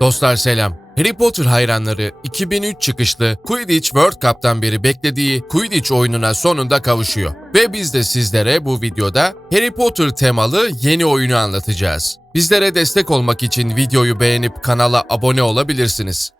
Dostlar selam. Harry Potter hayranları 2003 çıkışlı Quidditch World Cup'tan beri beklediği Quidditch oyununa sonunda kavuşuyor. Ve biz de sizlere bu videoda Harry Potter temalı yeni oyunu anlatacağız. Bizlere destek olmak için videoyu beğenip kanala abone olabilirsiniz.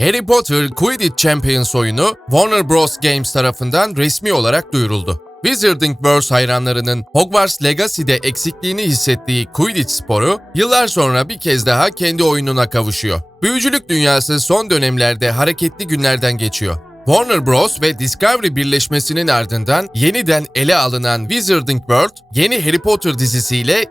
Harry Potter Quidditch Champions oyunu Warner Bros. Games tarafından resmi olarak duyuruldu. Wizarding World hayranlarının Hogwarts Legacy'de eksikliğini hissettiği Quidditch sporu yıllar sonra bir kez daha kendi oyununa kavuşuyor. Büyücülük dünyası son dönemlerde hareketli günlerden geçiyor. Warner Bros. ve Discovery birleşmesinin ardından yeniden ele alınan Wizarding World, yeni Harry Potter dizisiyle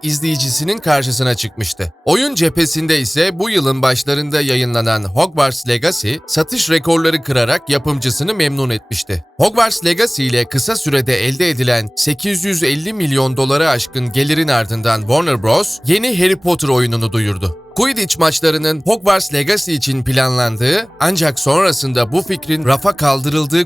izleyicisinin karşısına çıkmıştı. Oyun cephesinde ise bu yılın başlarında yayınlanan Hogwarts Legacy, satış rekorları kırarak yapımcısını memnun etmişti. Hogwarts Legacy ile kısa sürede elde edilen 850 milyon doları aşkın gelirin ardından Warner Bros. yeni Harry Potter oyununu duyurdu. Quidditch maçlarının Hogwarts Legacy için planlandığı ancak sonrasında bu fikrin rafa kaldırıldığı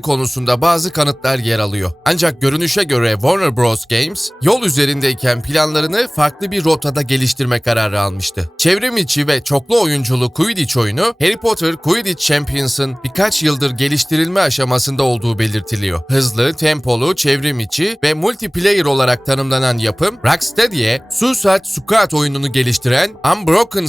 konusunda bazı kanıtlar yer alıyor. Ancak görünüşe göre Warner Bros. Games yol üzerindeyken planlarını farklı bir rotada geliştirme kararı almıştı. Çevrim içi ve çoklu oyunculu Quidditch oyunu Harry Potter Quidditch Champions'ın birkaç yıldır geliştirilme aşamasında olduğu belirtiliyor. Hızlı, tempolu, çevrim içi ve multiplayer olarak tanımlanan yapım Rocksteady'e Suicide Squad oyununu geliştiren Unbroken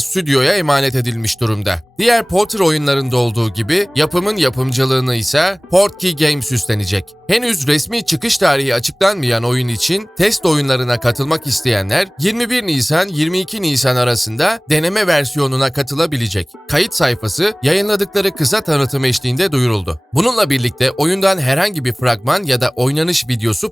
stüdyoya emanet edilmiş durumda. Diğer Potter oyunlarında olduğu gibi yapımın yapımcılığını ise Portkey Games üstlenecek. Henüz resmi çıkış tarihi açıklanmayan oyun için test oyunlarına katılmak isteyenler 21 Nisan-22 Nisan arasında deneme versiyonuna katılabilecek. Kayıt sayfası yayınladıkları kısa tanıtım eşliğinde duyuruldu. Bununla birlikte oyundan herhangi bir fragman ya da oynanış videosu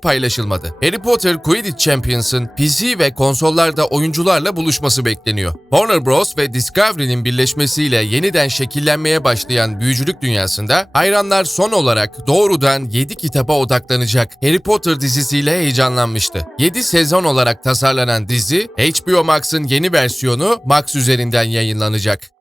paylaşılmadı. Harry Potter Quidditch Champions'ın PC ve konsollarda oyuncularla buluşması bekleniyor. Warner Bros. Ve Discovery'nin birleşmesiyle yeniden şekillenmeye başlayan büyücülük dünyasında hayranlar son olarak doğrudan 7 kitaba odaklanacak Harry Potter dizisiyle heyecanlanmıştı. 7 sezon olarak tasarlanan dizi HBO Max'ın yeni versiyonu Max üzerinden yayınlanacak.